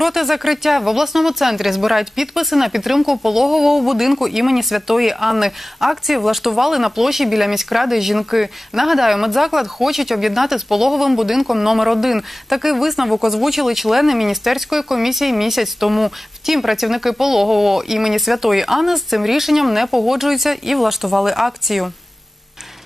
Проти закриття в обласному центрі збирають підписи на підтримку пологового будинку імені Святої Анни. Акцію влаштували на площі біля міськради жінки. Нагадаю, медзаклад хочуть об'єднати з пологовим будинком номер 1 Такий висновок озвучили члени міністерської комісії місяць тому. Втім, працівники пологового імені Святої Анни з цим рішенням не погоджуються і влаштували акцію.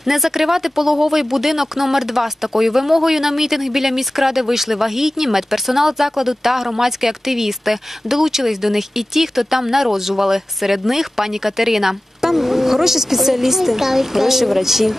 Не закривати пологовий будинок номер 2 з такою вимогою на мітинг біля міськради вийшли вагітні, медперсонал закладу та громадські активісти. Долучились до них і ті, хто там народжували. Серед них пані Катерина. Там хороші спеціалісти, хороші врачі,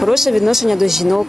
хороше відношення до жінок.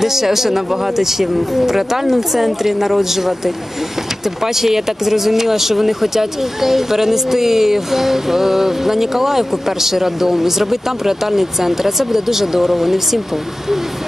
Дешевше набагато, ніж в пренатальному центрі народжувати. Тим паче, я так зрозуміла, що вони хочуть перенести е, на Ніколаївку перший роддом і зробити там пренатальний центр. А це буде дуже дорого, не всім по,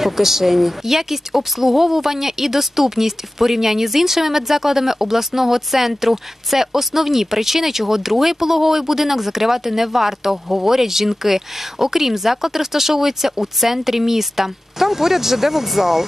по кишені. Якість обслуговування і доступність в порівнянні з іншими медзакладами обласного центру – це основні причини, чого другий пологовий будинок закривати не варто, говорять жінки. Окрім заклад розташовується у центрі міста. Там поряд ЖД вокзал,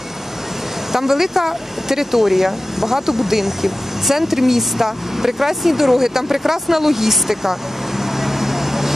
там велика територія, багато будинків, центр міста, прекрасні дороги, там прекрасна логістика.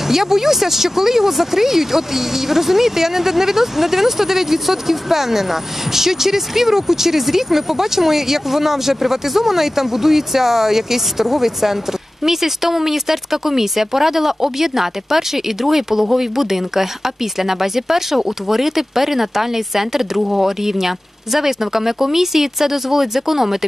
Я боюся, що коли його закриють, от і, розумієте, я не на 90 на 99% впевнена, що через півроку, через рік ми побачимо, як вона вже приватизована і там будується якийсь торговий центр. Місяць тому міністерська комісія порадила об'єднати перший і другий пологові будинки, а після на базі першого утворити перинатальний центр другого рівня. За висновками комісії, це дозволить зекономити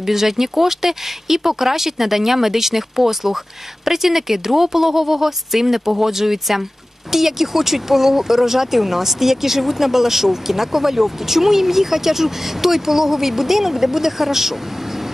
бюджетні кошти і покращить надання медичних послуг. Працівники другого пологового з цим не погоджуються. Ті, які хочуть рожати у нас, ті, які живуть на Балашовці, на Ковальовці, чому їм їхати аж у той пологовий будинок, де буде хорошо?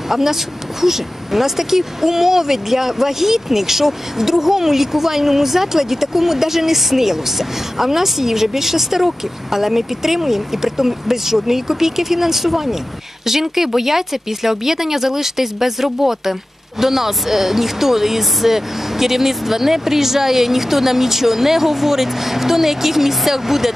А в нас хуже. У нас такі умови для вагітних, що в другому лікувальному закладі такому навіть не снилося. А в нас її вже більше 100 років. Але ми підтримуємо і притом без жодної копійки фінансування. Жінки бояться після об'єднання залишитись без роботи. До нас е, ніхто із е, керівництва не приїжджає, ніхто нам нічого не говорить. Хто на яких місцях буде,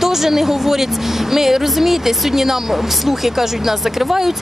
теж не говорять. Ми розумієте, сьогодні нам слухи кажуть, нас закривають.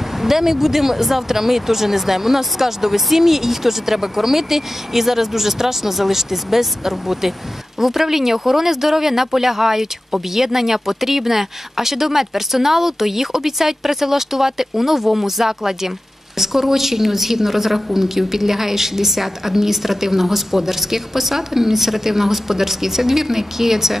Де ми будемо завтра, ми теж не знаємо. У нас з кожного сім'ї, їх теж треба кормити, і зараз дуже страшно залишитись без роботи. В управлінні охорони здоров'я наполягають, об'єднання потрібне. А щодо медперсоналу, то їх обіцяють працевлаштувати у новому закладі. Скороченню згідно розрахунків підлягає 60 адміністративно-господарських посад. Адміністративно-господарські це двірники, це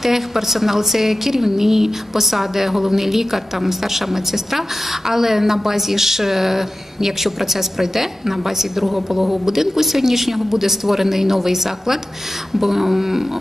техперсонал, це керівні посади, головний лікар, там старша медсестра. Але на базі ж, е, якщо процес пройде, на базі другого пологового будинку сьогоднішнього буде створений новий заклад, бо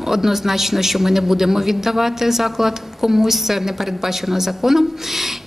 однозначно, що ми не будемо віддавати заклад комусь, це не передбачено законом.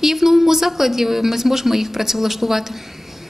І в новому закладі ми зможемо їх працевлаштувати.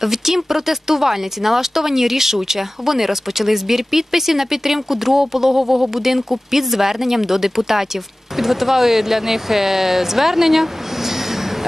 Втім, протестувальниці налаштовані рішуче. Вони розпочали збір підписів на підтримку другого пологового будинку під зверненням до депутатів. Підготували для них е, звернення.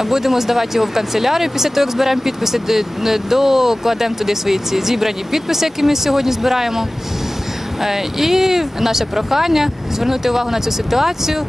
Будемо здавати його в канцелярію після того, як зберемо підписи, докладемо туди свої ці зібрані підписи, які ми сьогодні збираємо. Е, І наше прохання звернути увагу на цю ситуацію,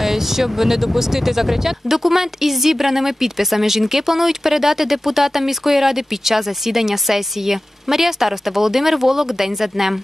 е, щоб не допустити закриття Документ із зібраними підписами жінки планують передати депутатам міської ради під час засідання сесії. Марія Староста, Володимир Волок, День за днем.